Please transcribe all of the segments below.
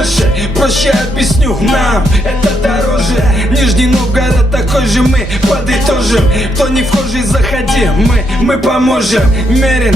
больше Проще объясню, нам. Это дороже. Нижний Новгород такой же мы подытожим. Кто не вхожий, заходи, мы, мы поможем. Мерин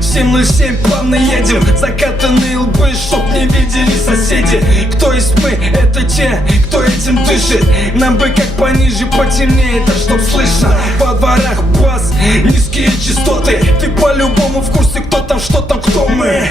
707 плавно едем. Закатанные лбы, чтоб не видели соседи. Кто есть мы, это те, кто этим дышит. Нам бы как пониже, потемнее, да чтоб слышно. Во дворах бас, низкие частоты. Ты по-любому в курсе, кто там, что там, кто мы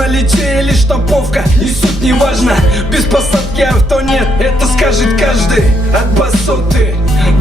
Налетели штамповка, и суть не важно. Без посадки авто нет, это скажет каждый. От басоты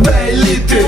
до элиты.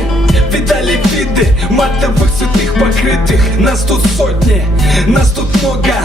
Видали виды матовых святых покрытых. Нас тут сотни, нас тут много.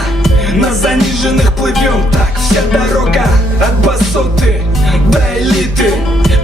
На заниженных плывем, так вся дорога. От басоты до элиты.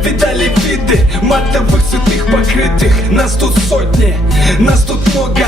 Видали виды матовых святых покрытых. Нас тут сотни, нас тут много.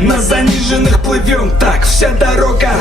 На заниженных плывем, так вся дорога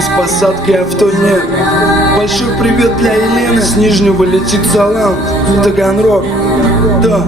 Без посадки авто нет. Большой привет для Елены С Нижнего летит Салам в Таганрог. Да.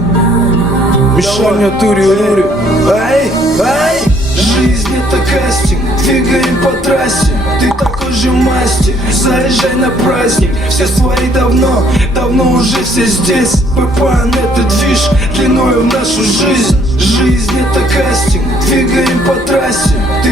Мишаня тури рури. Ай, ай. Жизнь это кастинг. Двигаем по трассе. Ты такой же мастер. Заезжай на праздник. Все свои давно Давно уже все здесь. Пепан это движ Длиною в нашу жизнь. Жизнь это кастинг. Двигаем по трассе. Ты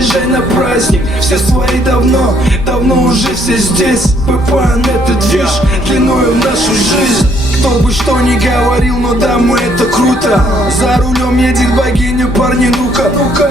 Заезжай на праздник. Все свои давно Давно уже все здесь. Пепан это движ Длиною в нашу жизнь. Кто бы что ни говорил, но домой это круто. За рулем едет богиня, парни, ну-ка, ну-ка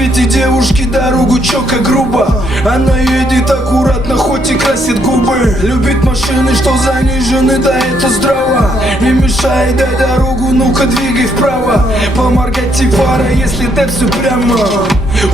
Уступите девушке дорогу, чока грубо. Она едет аккуратно, хоть и красит губы. Любит машины, что занижены, да это здраво. Не мешай, дай дорогу, ну-ка двигай вправо. Поморгайте фара, если ты все прямо.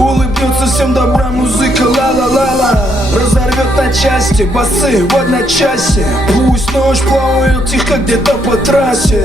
Улыбнется всем добра музыка, ла-ла-ла-ла. Разорвет на части, басы в одночасье Пусть ночь плавает тихо где-то по трассе